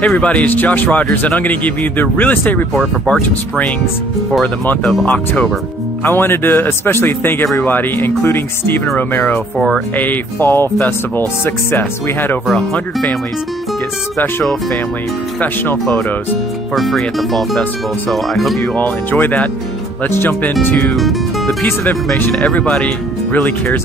Hey everybody, it's Josh Rogers and I'm going to give you the real estate report for Bartram Springs for the month of October. I wanted to especially thank everybody, including Stephen Romero, for a fall festival success. We had over 100 families get special family professional photos for free at the fall festival, so I hope you all enjoy that. Let's jump into the piece of information everybody really cares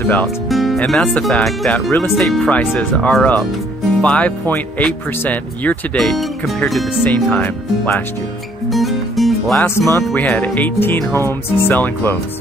about, and that's the fact that real estate prices are up 5.8% year to date compared to the same time last year. Last month we had 18 homes sell and close.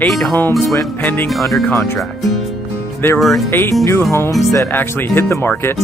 Eight homes went pending under contract. There were eight new homes that actually hit the market,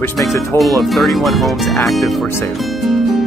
which makes a total of 31 homes active for sale.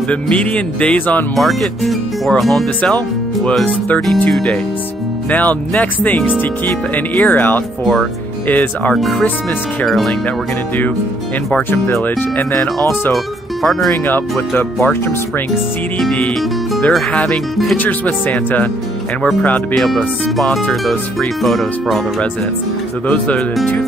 The median days on market for a home to sell was 32 days. Now, next things to keep an ear out for is our Christmas caroling that we're going to do in Bartram Village, and then also partnering up with the Bartram Springs CDD. They're having Pictures with Santa, and we're proud to be able to sponsor those free photos for all the residents. So those are the two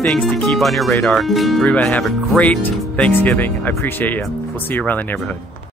things to keep on your radar. Everybody have a great Thanksgiving. I appreciate you. We'll see you around the neighborhood.